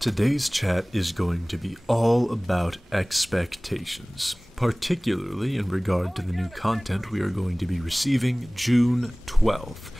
Today's chat is going to be all about expectations, particularly in regard to the new content we are going to be receiving June 12th.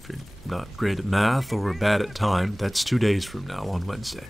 If you're not great at math or bad at time, that's two days from now on Wednesday.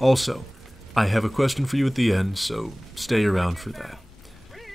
Also, I have a question for you at the end, so stay around for that.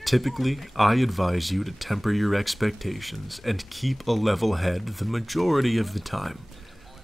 Typically, I advise you to temper your expectations and keep a level head the majority of the time.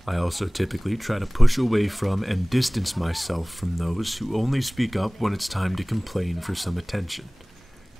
I also typically try to push away from and distance myself from those who only speak up when it's time to complain for some attention.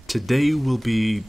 Today will be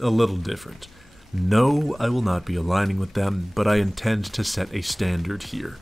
a little different. No, I will not be aligning with them, but I intend to set a standard here.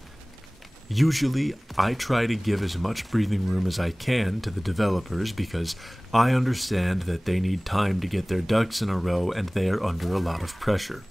Usually, I try to give as much breathing room as I can to the developers because I understand that they need time to get their ducks in a row and they are under a lot of pressure.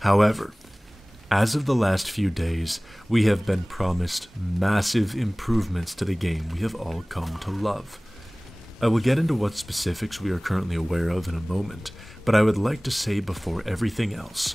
However, as of the last few days, we have been promised massive improvements to the game we have all come to love. I will get into what specifics we are currently aware of in a moment, but I would like to say before everything else,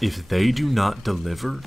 if they do not deliver,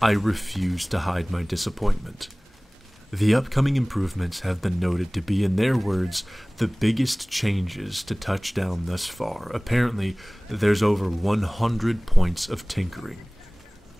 I refuse to hide my disappointment. The upcoming improvements have been noted to be, in their words, the biggest changes to Touchdown thus far. Apparently, there's over 100 points of tinkering.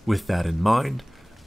With that in mind,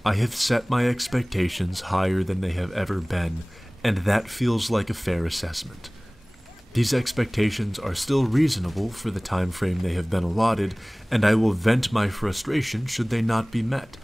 I have set my expectations higher than they have ever been, and that feels like a fair assessment. These expectations are still reasonable for the time frame they have been allotted, and I will vent my frustration should they not be met.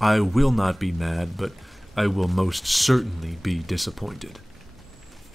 I will not be mad, but I will most certainly be disappointed.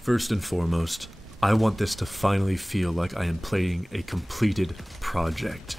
First and foremost, I want this to finally feel like I am playing a completed project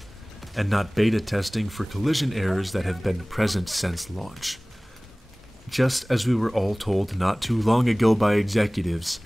and not beta testing for collision errors that have been present since launch. Just as we were all told not too long ago by executives,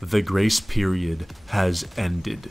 the grace period has ended.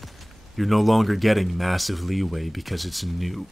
You're no longer getting massive leeway because it's new.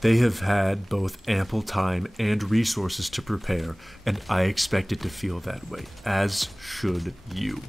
They have had both ample time and resources to prepare, and I expect it to feel that way, as should you.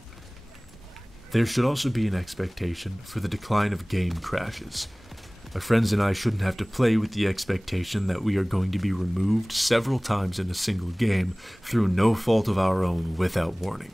There should also be an expectation for the decline of game crashes. My friends and I shouldn't have to play with the expectation that we are going to be removed several times in a single game through no fault of our own without warning.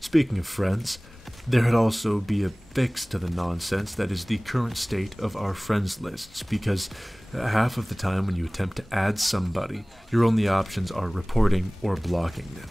Speaking of friends, there had also be a fix to the nonsense that is the current state of our friends lists because uh, half of the time when you attempt to add somebody, your only options are reporting or blocking them.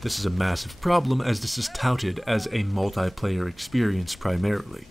This is a massive problem as this is touted as a multiplayer experience primarily.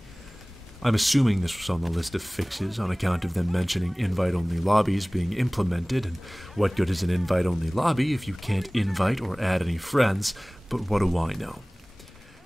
I'm assuming this was on the list of fixes on account of them mentioning invite-only lobbies being implemented, and what good is an invite-only lobby if you can't invite or add any friends, but what do I know?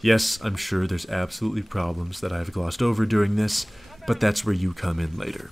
Yes, I'm sure there's absolutely problems that I've glossed over during this, but that's where you come in later.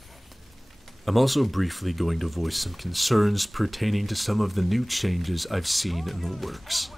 I'm also briefly going to voice some concerns pertaining to some of the new changes I've seen in the works.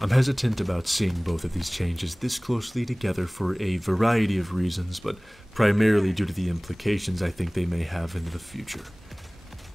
I'm hesitant about seeing both of these changes this closely together for a variety of reasons, but primarily due to the implications I think they may have into the future.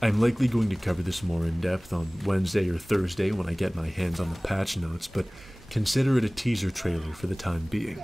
I'm likely going to cover this more in depth on Wednesday or Thursday when I get my hands on the patch notes, but consider it a teaser trailer for the time being.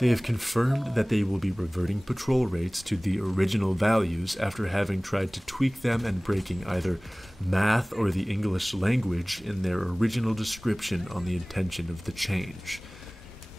They have confirmed that they will be reverting patrol rates to the original values after having tried to tweak them and breaking either math or the English language in their original description on the intention of the change.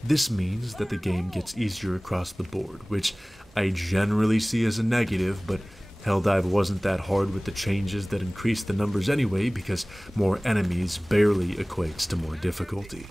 This means that the game gets easier across the board, which I generally see as a negative, but Helldive wasn't that hard with the changes that increased the numbers anyway because more enemies barely equates to more difficulty.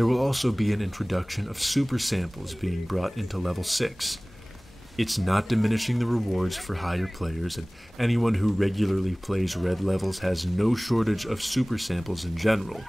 There will also be an introduction of super samples being brought into level 6. It's not diminishing the rewards for higher players, and anyone who regularly plays red levels has no shortage of super samples in general,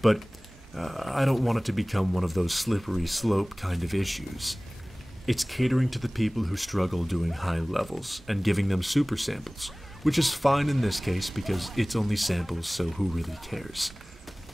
but uh, I don't want it to become one of those slippery slope kind of issues. It's catering to the people who struggle doing high levels and giving them super samples, which is fine in this case because it's only samples, so who really cares?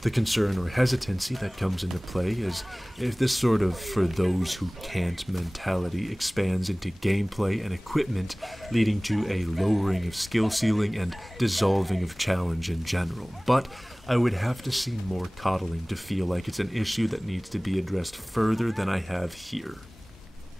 The concern or hesitancy that comes into play is if this sort of for those who can't mentality expands into gameplay and equipment, leading to a lowering of skill ceiling and dissolving of challenge in general. But I would have to see more coddling to feel like it's an issue that needs to be addressed further than I have here.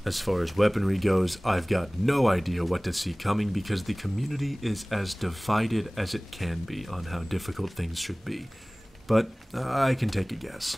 As far as weaponry goes, I've got no idea what to see coming because the community is as divided as it can be on how difficult things should be. But I can take a guess.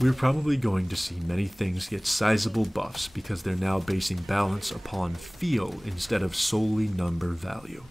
We're probably going to see many things get sizable buffs because they're now basing balance upon feel instead of solely number value.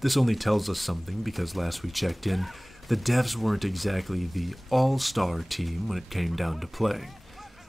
This only tells us something because last we checked in, the devs weren't exactly the all-star team when it came down to playing.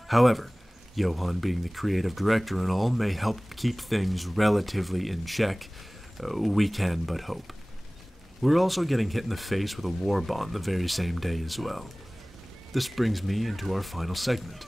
However, Johan being the creative director and all may help keep things relatively in check. Uh, we can but hope. We're also getting hit in the face with a war bond the very same day as well. This brings me into our final segment.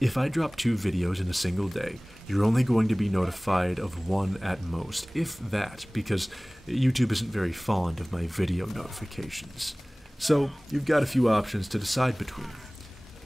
If I drop two videos in a single day, you're only going to be notified of one at most, if that, because YouTube isn't very fond of my video notifications. So, you've got a few options to decide between.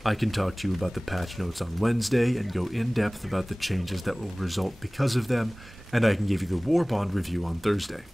I can talk to you about the patch notes on Wednesday and go in depth about the changes that will result because of them, and I can give you the War Bond review on Thursday.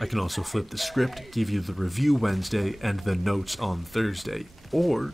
I can also flip the script, give you the review Wednesday and the notes on Thursday, or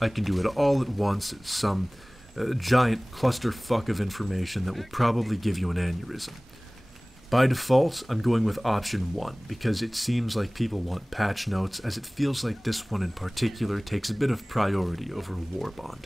I can do it all at once as some uh, giant clusterfuck of information that will probably give you an aneurysm. By default, I'm going with option 1 because it seems like people want patch notes as it feels like this one in particular takes a bit of priority over Warbond.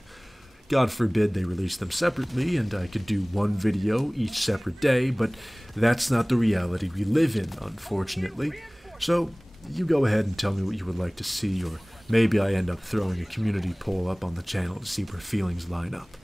God forbid they release them separately and I could do one video each separate day, but that's not the reality we live in, unfortunately. So, you go ahead and tell me what you would like to see, or maybe I end up throwing a community poll up on the channel to see where feelings line up.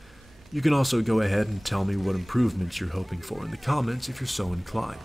You can also go ahead and tell me what improvements you're hoping for in the comments if you're so inclined.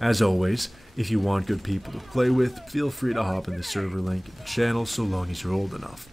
As always, if you want good people to play with, feel free to hop in the server link in the channel so long as you're old enough.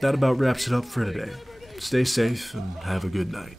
That about wraps it up for today. Stay safe and have a good night.